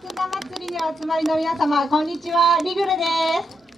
金祭りにお集まりの皆様、こんにちは。リグルです。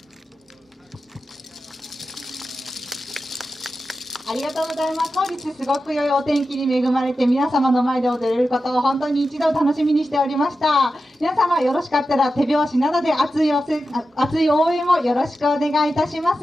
ありがとうございます。本日すごく良いお天気に恵まれて皆様の前で踊れることを本当に一度楽しみにしておりました。皆様よろしかったら手拍子などで熱いおせ熱い応援をよろしくお願いいたします。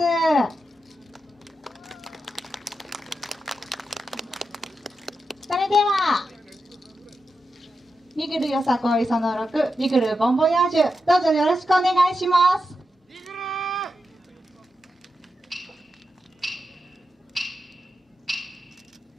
それでは、リグルよさこいその6、リグルボンボヤージュ、どうぞよろしくお願いします。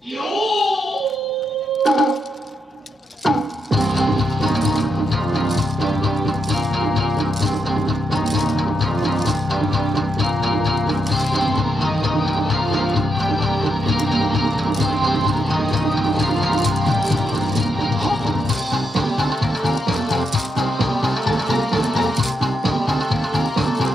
恋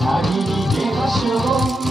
旅に出ましょう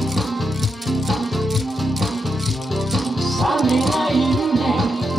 冷めない夢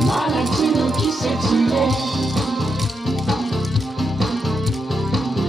真夏の季節へ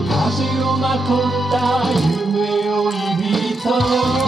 風をまとった夢を指と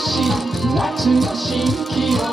し夏の新気温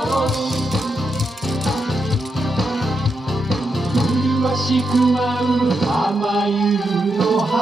麗しく舞う浜湯の花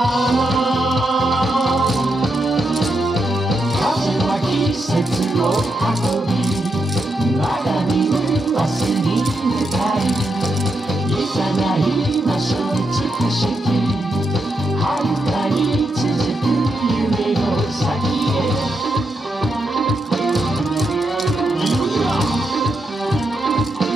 風は季節を。運び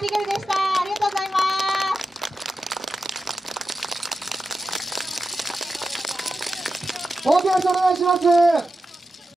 いましたリゲルでした。ありがとうございます。大きな拍手お願いします。